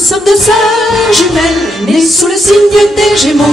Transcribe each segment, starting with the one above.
sommes deux sœurs jumelles, nées sous le signe des Gémeaux.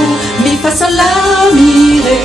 Mi fa sol la mi ré,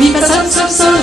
mi sol sol sol.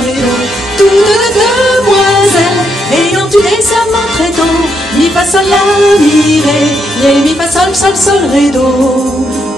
Toutes deux demoiselles, ayant eu des très tôt. Mi fa sol la mi ré, mi sol sol sol.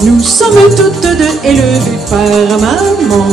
Nous sommes toutes deux élevées par maman,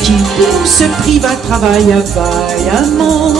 qui pour ce priva travailla vaillamment.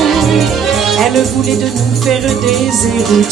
Elle voulait de nous faire des érudites,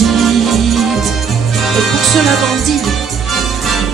et pour cela vendit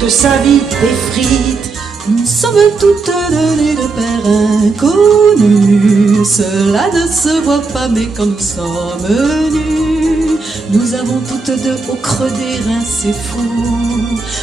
de sa vie des frites. Nous sommes toutes données de père inconnu. Cela ne se voit pas, mais quand nous sommes nus, nous avons toutes deux au creux des reins, c'est fou.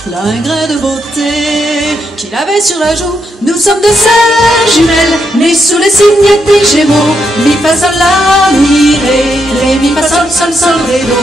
L'ingrat de beauté qu'il avait sur la joue. Nous sommes deux sœurs jumelles, nées sous les signes des Gémeaux. Mi fa sol la mi ré, ré mi fa sol sol sol ré do.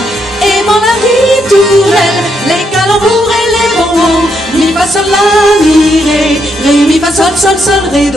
Et mon ami tourelle, les calembours et les bonbons. Mi fa sol la mi ré, ré mi fa sol sol sol ré.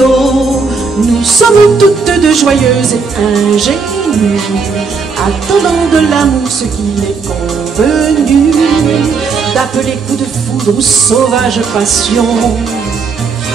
Nous sommes toutes deux joyeuses et ingénues, attendant de l'amour ce qu'il est convenu d'appeler coup de foudre ou sauvage passion.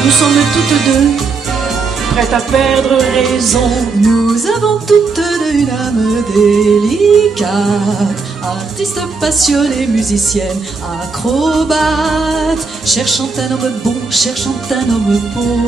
Nous sommes toutes deux prêtes à perdre raison. Nous avons toutes deux une âme délicate, artistes passionnés, musiciennes, acrobates, cherchant un homme bon, cherchant un homme beau.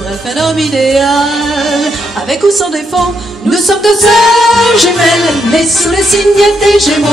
Bref, un homme idéal, avec ou sans défaut. Nous sommes deux sœurs jumelles, nées sous les signes des Gémeaux.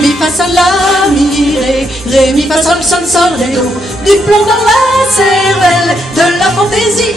Mi fa sol la mi ré, ré mi fa sol sol sol ré do. Du plomb dans la cervelle, de la fantaisie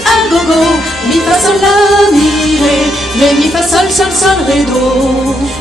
sol la mi ré, ré mi fa sol.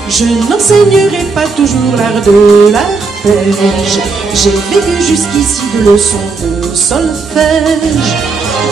Je n'enseignerai pas toujours l'art de l'arpège. J'ai vécu jusqu'ici de leçons de solfège.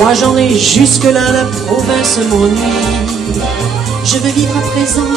Moi j'en ai jusque-là, la province m'ennuie. Je veux vivre à présent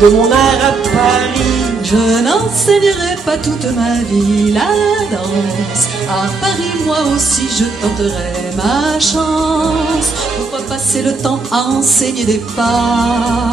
de mon art à Paris. Je n'enseignerai pas toute ma vie la danse. À Paris, moi aussi, je tenterai ma chance. Pourquoi passer le temps à enseigner des pas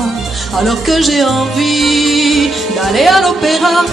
alors que j'ai envie d'aller à l'opéra?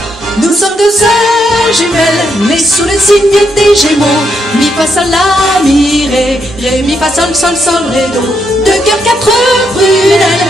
Nous sommes deux sœurs jumelles, nées sous le signe des Gémeaux. Mi fa sol la mi ré, ré mi fa sol sol sol ré do. Deux cœurs, quatre prunelles,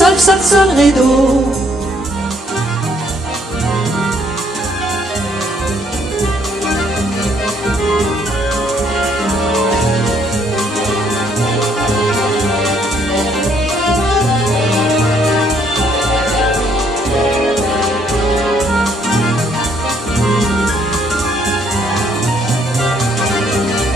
sol sol ré do.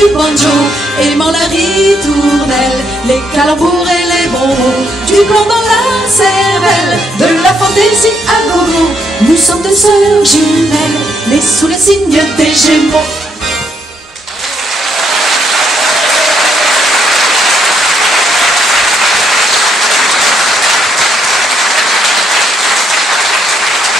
Du banjo, aimant la ritournelle, les calembours et les bonbons, du plomb dans la cervelle, de la fantaisie à gogo. Nous sommes deux sœurs jumelles, nées sous les signes des Gémeaux.